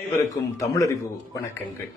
அனைவருக்கும் தமிழறிவு வணக்கங்கள்.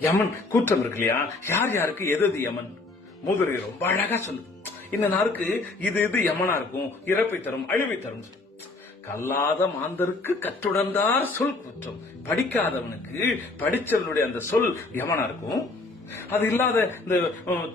யமன் கூற்றம் இருக்கு இல்லையா? யார் யாருக்கு எது எது யமன்? முதலில் ரொம்ப அழகா சொல்லு இந்த நாருக்கு இது இது யமனா இருக்கும் இறப்பை தரும் அழிவை தரும் கல்லாத மாந்தருக்கு கற்றுணர்ந்தார் சொல் குற்றம். படிக்காதவனுக்கு படிச்சவனுடைய அந்த சொல் யமனா இருக்கும். அது இல்லாத இந்த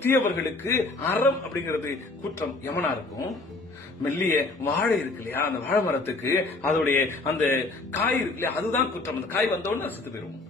தீயவர்களுக்கு அறம் அப்படிங்கிறது குற்றம் யமனா இருக்கும். மெல்லிய வாழை இருக்கு இல்லையா? அந்த வாழை மரத்துக்கு அதோடைய அந்த காய் இருக்கு இல்லையா? அதுதான் குற்றம். அந்த காய் வந்தோடனே செத்து போயிரும்.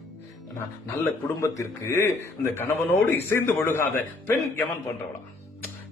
நல்ல குடும்பத்திற்கு அந்த கணவனோடு இசைந்து ஒழுகாத பெண் யமன் போன்றவளா.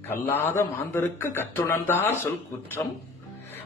கல்லாத மாந்தருக்கு கற்றுணர்ந்தார் சொல் குற்றம்.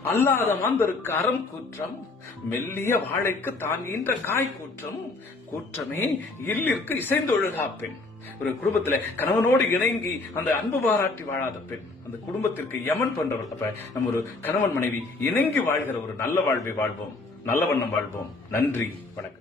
அல்லாத மாந்தருக்கு அறம் குற்றம். மெல்லிய வாழைக்கு தாங்கின்ற காய் கூற்றம். கூற்றமே இல்லிற்கு இசைந்து ஒழுகா பெண். ஒரு குடும்பத்துல கணவனோடு இணங்கி அந்த அன்பு பாராட்டி வாழாத பெண் அந்த குடும்பத்திற்கு யமன் பண்றவர் அப்ப நம்ம ஒரு கணவன் மனைவி இணங்கி வாழ்கிற ஒரு நல்ல வாழ்வை வாழ்வோம். நல்ல வண்ணம் வாழ்வோம். நன்றி. வணக்கம்.